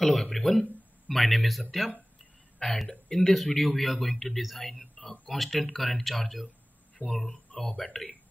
Hello everyone, my name is Satya and in this video we are going to design a constant current charger for our battery.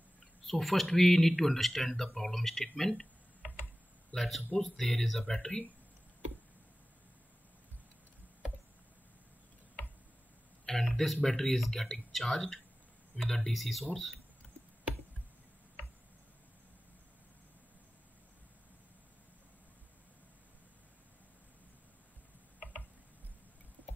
So first we need to understand the problem statement. Let's suppose there is a battery and this battery is getting charged with a DC source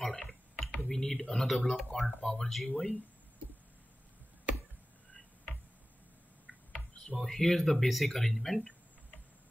all right. We need another block called power GUI so here's the basic arrangement.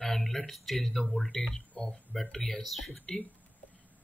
And let's change the voltage of battery as 50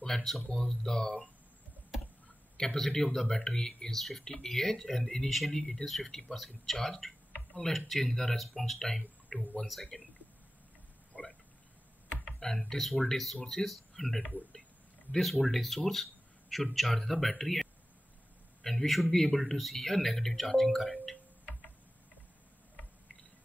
let's suppose the capacity of the battery is 50 Ah and initially it is 50% charged. Let's change the response time to one second. All right. And this voltage source is 100 voltage this voltage source should charge the battery and we should be able to see a negative charging current.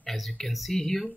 As you can see here,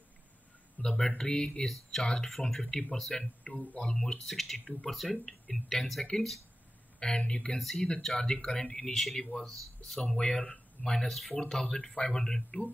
the battery is charged from 50% to almost 62% in 10 seconds and you can see the charging current initially was somewhere minus 4502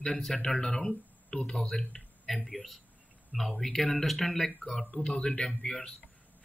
then settled around 2000 amperes now we can understand like uh, 2000 amperes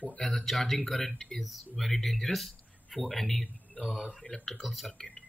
for as a charging current is very dangerous for any uh, electrical circuit.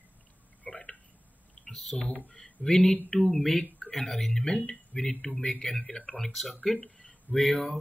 All right so we need to make an arrangement. We need to make an electronic circuit where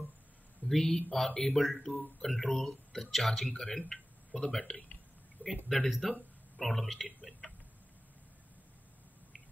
we are able to control the charging current for the battery. Okay? That is the problem statement.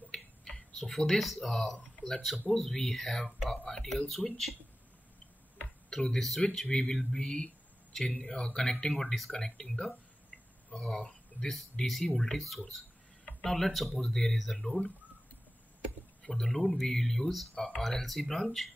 Okay. So for this uh, let's suppose we have a ideal switch through this switch we will be change, uh, connecting or disconnecting the uh, this DC voltage source. Now let's suppose there is a load. For the load we will use a RLC branch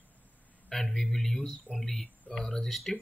and we will use only uh, resistive.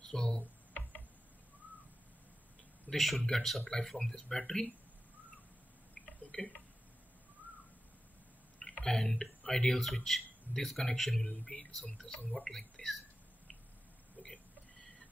So this should get supply from this battery. Okay and ideal switch. This connection will be something somewhat like this. Okay.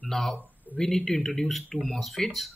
Now we need to introduce two MOSFETs.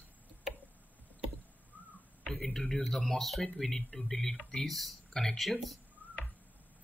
To introduce the MOSFET we need to delete these connections.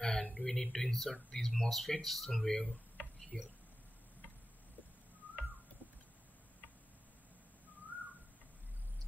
And we need to insert these MOSFETs somewhere here.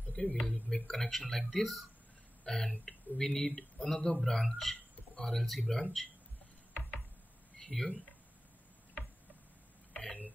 Okay we'll make connection like this. And we need another branch RLC branch. Here. And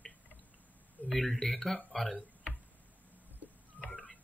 we'll take a RL alright.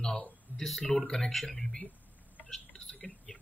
Now this load connection will be just a second yeah.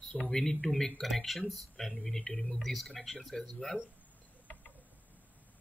So we need to make connections and we need to remove these connections as well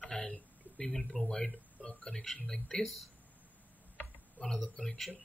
and we will provide a connection like this. Another connection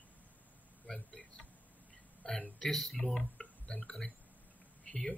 like this. And this load then connect here.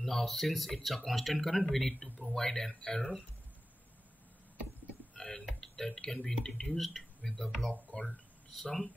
Now since it's a constant current we need to provide an error. And that can be introduced with the block called sum.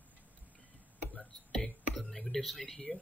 Let's take the negative sign here.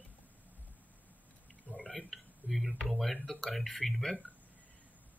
All right we will provide the current feedback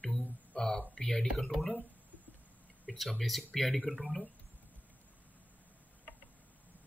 to a PID controller. It's a basic PID controller.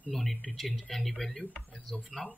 No need to change any value as of now.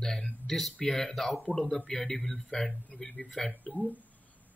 Then this PID, the output of the PID will fed will be fed to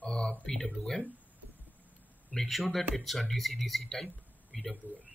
uh, PWM make sure that it's a DC-DC type PWM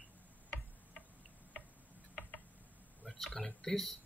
let's connect this.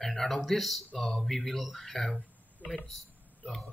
And out of this uh, we will have let's uh,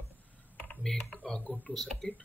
make a go to circuit.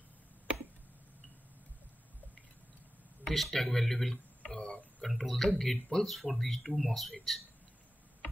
This tag value will uh, control the gate pulse for these two MOSFETs.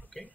Okay?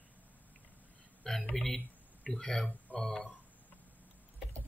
And we need to have a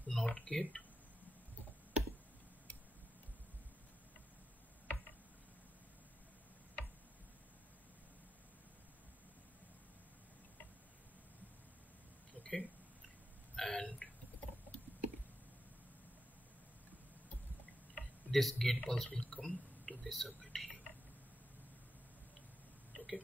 NOT gate. Okay and this gate pulse will come to this circuit here. Okay.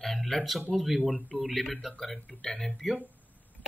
And let's suppose we want to limit the current to 10 ampere.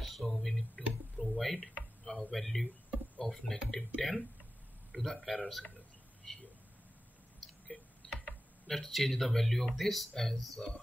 So we need to provide a value of negative 10 to the error signal here. Okay. Let's change the value of this as uh,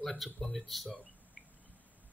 let's suppose it's uh,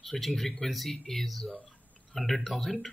switching frequency is uh, 100,000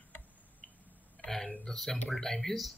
and the sample time is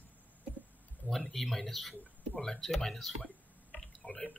1 e minus 4 or let's say minus 5 all right.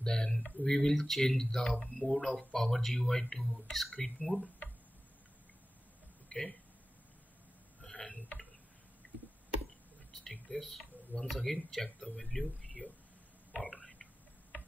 Then we will change the mode of power GUI to discrete mode. Okay. And let's take this. Once again check the value here. All right.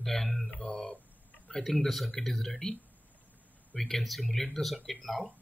Then uh, I think the circuit is ready. We can simulate the circuit now.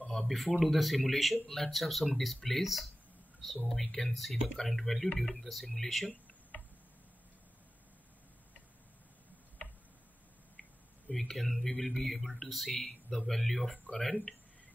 Uh, before do the simulation let's have some displays so we can see the current value during the simulation. We can we will be able to see the value of current.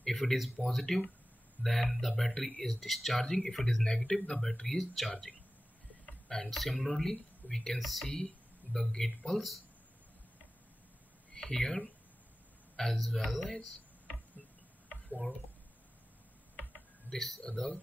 If it is positive then the battery is discharging. If it is negative the battery is charging. And similarly we can see the gate pulse here as well as for this other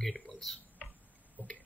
gate pulse. Okay.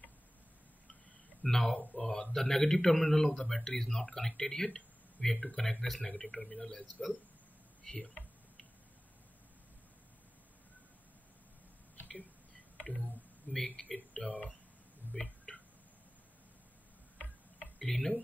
Now uh, the negative terminal of the battery is not connected yet. We have to connect this negative terminal as well here. Okay. To make it a uh, bit cleaner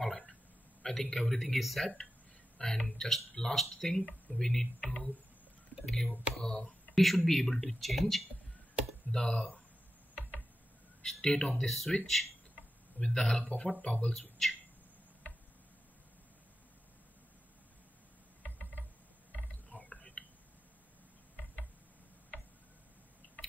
all right. I think everything is set. And just last thing we need to give uh, we should be able to change the state of this switch with the help of a toggle switch. All right.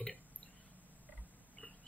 Okay.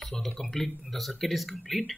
So the complete the circuit is complete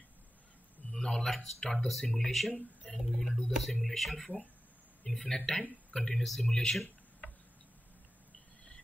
now let's start the simulation and we will do the simulation for infinite time continuous simulation.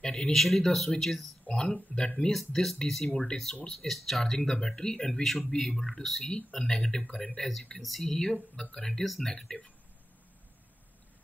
And initially the switch is on. That means this DC voltage source is charging the battery and we should be able to see a negative current. As you can see here the current is negative.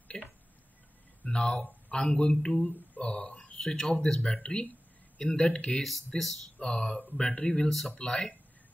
Okay. Now I'm going to uh, switch off this battery. In that case this uh, battery will supply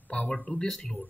power to this load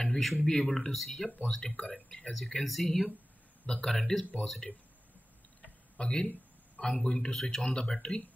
and we should be able to see a positive current. As you can see here the current is positive. Again I'm going to switch on the battery.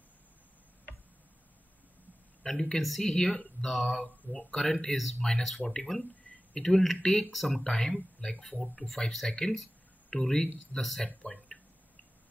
And you can see here the current is minus 41 it will take some time like 4 to 5 seconds to reach the set point.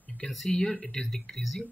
You can see here it is decreasing.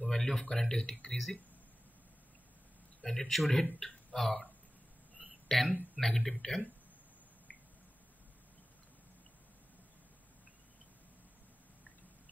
The value of current is decreasing. And it should hit uh, 10 negative 10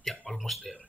yeah almost there.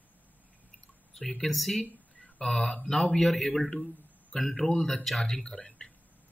So you can see uh, now we are able to control the charging current.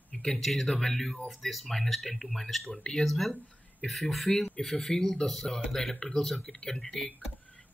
You can change the value of this minus 10 to minus 20 as well. If you feel if you feel the, uh, the electrical circuit can take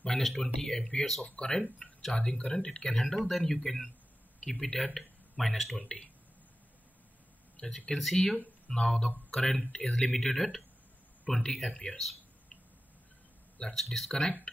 minus 20 amperes of current charging current it can handle then you can keep it at minus 20 as you can see here now the current is limited at 20 amperes. Let's disconnect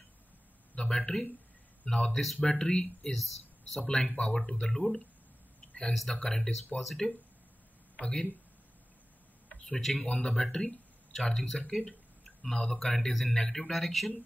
the battery. Now this battery is supplying power to the load hence the current is positive. Again switching on the battery charging circuit. Now the current is in negative direction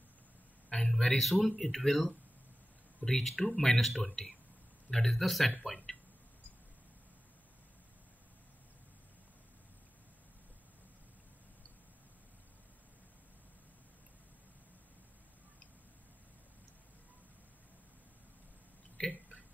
and very soon it will reach to minus 20 that is the set point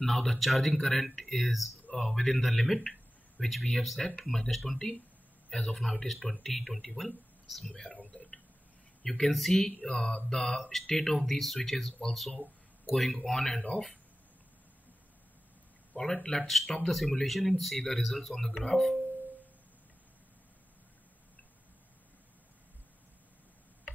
now the charging current is uh, within the limit which we have set minus 20 as of now it is 20 21 somewhere around that. You can see uh, the state of these switches also going on and off. Alright let's stop the simulation and see the results on the graph.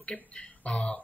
Okay uh,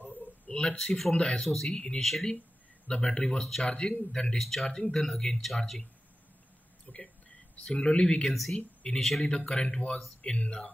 let's see from the SOC initially the battery was charging then discharging then again charging. Okay. Similarly we can see initially the current was in uh,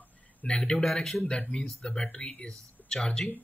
negative direction. That means the battery is charging.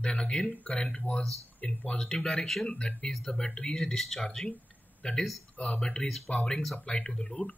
Then again current was in positive direction. That means the battery is discharging. That is uh, battery is powering supply to the load.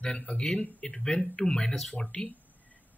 Then again it went to minus 40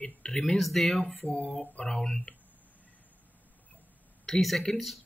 it remains there for around 3 seconds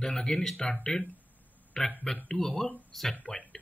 then again started track back to our set point.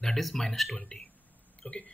That is minus 20 okay?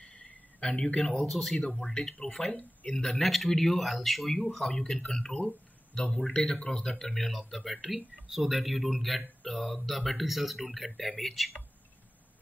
And you can also see the voltage profile. In the next video i'll show you how you can control the voltage across the terminal of the battery so that you don't get uh, the battery cells don't get damaged.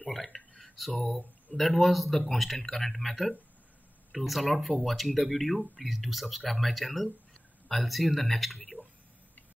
All right. So that was the constant current method. Thanks a lot for watching the video. Please do subscribe my channel. I'll see you in the next video